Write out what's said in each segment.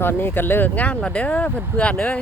ตอนนี้ก็เลิกงานแล้วเด้อเพื่อนๆเอ้ย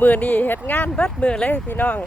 มือนี้เฮ็ดงานเบิดมือเลยพี่น้อง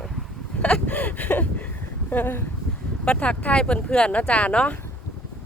บัดทักทายเพื่อนๆเนาะจ้าเนาะ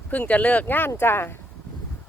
เพิ่งจะเลิกงานจ้า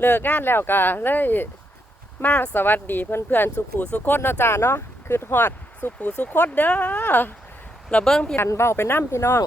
เลิกงานแล้วก็เลยมาสวัสดีเพื่อนๆสุขูสุขคนเนาะจ้าเนาะคือฮอดสุขูสุขคนเด้อระเบิ้งพี่อันเบาไปน้ำพี่น้อง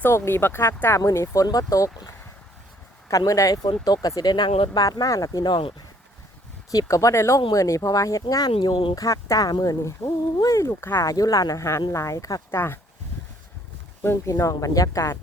โชคดีบักคักจ้ามือนี้ฝนบ่ตกกันมือใดฝนตกก็สิได้นั่งรถบัสมาล่ะพี่น้อง ลิปก็บ่ได้ลงมือนี่เพราะว่าเฮ็ดงานยุงคักจ้ามือนี่โอ้ยลูกค้าอยู่ร้านอาหารหลายคักจ้าเมืองพี่น้องบรรยากาศ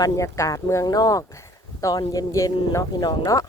บรรยากาศเมืองนอก ตอนเย็นๆเนาะพี่น้องเนาะ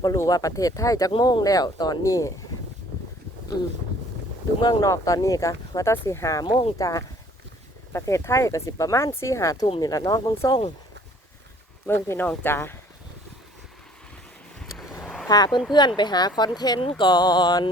บ่รู้ว่าประเทศไทยจักโมงแล้วตอนนี้ อืมดูเมืองนอกตอนนี้ก็ว่าตั้สิหาโมงจ้าประเทศไทยก็สิประมาณสี่หาทุ่มนี่แหละเนาะเมืองส่งเมืองพี่น้องจ้า พาเพื่อนๆไปหาคอนเทนต์ก่อน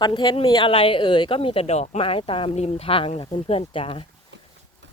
คอนเทนต์มีอะไรเอ่ย ก็มีแต่ดอกไม้ตามริมทางนะเพื่อนๆจ๋า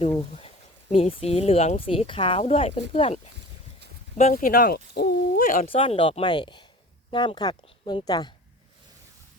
ดูมีสีเหลืองสีขาวด้วยเพื่อนๆ เบิ้องพี่น้องอุ้ยอ่อนซ่อนดอกไม้งามคักเบิ้งจ้า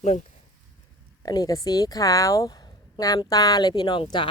เบิ้งอันนี้ก็สีขาว งามตาเลยพี่น้องจ๋า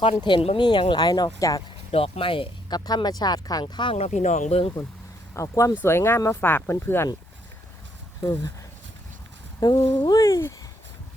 คอนเทนต์ไม่มีอย่างหลายนอกจากดอกไม้กับธรรมชาติข้างทางเนาะพี่น้องเบิ้องคุณ เอาความสวยงามมาฝากเพื่อนๆอุ้ย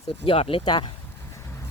สุดยอดเลยจ้ะ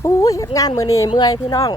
อู้ยเฮ็ดงานมือนีเมื่อยพี่น้อง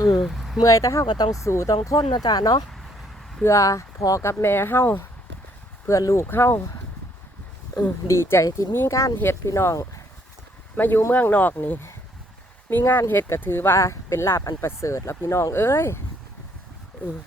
อืมเมื่อยแต่เฮาก็ต้องสู้ต้องทนนะจ้ะเนาะเพื่อพอกับแม่เฮาเพื่อลูกเฮาอืมดีใจที่มีงานเฮ็ดพี่น้อง มาอยู่เมืองนอกนี่ มีงานเฮ็ดก็ถือว่าเป็นลาบอันประเสริฐแล้วพี่น้องเอ้ยอืม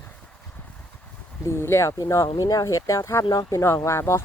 ดีแล้วพี่น้องมีแนวเฮ็ดแนวทำเนาะพี่น้องว่าบ่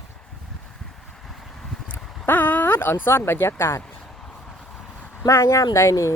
ปาดอ่อนซ่อนบรรยากาศ มาย่ามใดนี่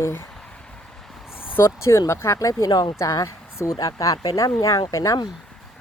สดชื่นบักคักเลยพี่น้องจ๋าสูดอากาศไปน้ำยางไปน้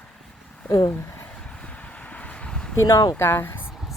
ำเออพี่น้องกา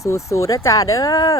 สูสูด้จ้าเด้อ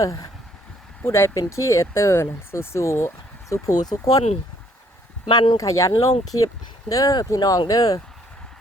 ผู้ใดเป็นขี้เอเตอร์นะสูสูสุผูสุคน มันขยันลงคลิปเด้อพี่น้องเด้อ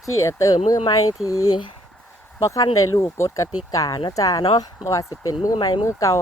ขี้เตอร์มือใหม่ทีบ่คันได้รู้กฎกติกาเนาะจ้าเนาะบ่ว่าสิเป็นมือใหม่มือเก่า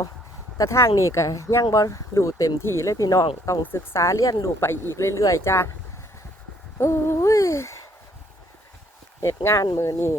แต่ทางนี้ก็ยังบ่ดูเต็มที่เลยพี่น้องต้องศึกษาเรียนรู้ไปอีกเรื่อยๆจ้าโอ้ยเหตุงานมือนี่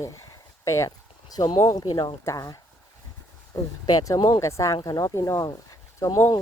แปดชั่วโมงพี่น้องจ้าแปดชั่วโมงก็สร้างเถอะเนาะพี่น้อง ชั่วโมง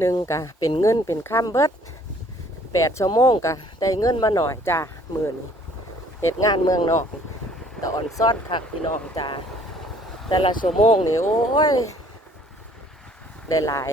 หนึ่งก็เป็นเงินเป็นข้ามเบิดแปดชั่วโมงก็ได้เงินมาหน่อยจ้ามือนี้ เหตุงานเมืองนอกแต่อ่อนซ่อนคักพี่น้องจ้าแต่ละชั่วโมงนี่โอ้ยได้หลาย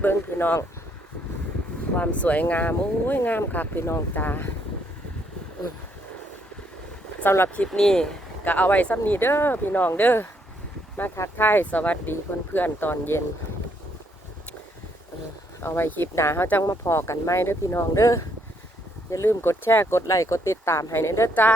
เบิ้งพี่น้อง ความสวยงามโอ้ยงามคักพี่น้องจ้าสำหรับคลิปนี้ก็เอาไว้ซ้ำนี้เด้อพี่น้องเด้อมาทักทายสวัสดีเพื่อนๆตอนเย็นเออเอาไว้คลิปหนาเขาจังมาพอกันไหมเด้อพี่น้องเด้อ อย่าลืมกดแชร์ กดไลค์ กดติดตามให้ในเด้อจ้า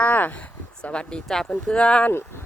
สวัสดีจ้าเพื่อนๆ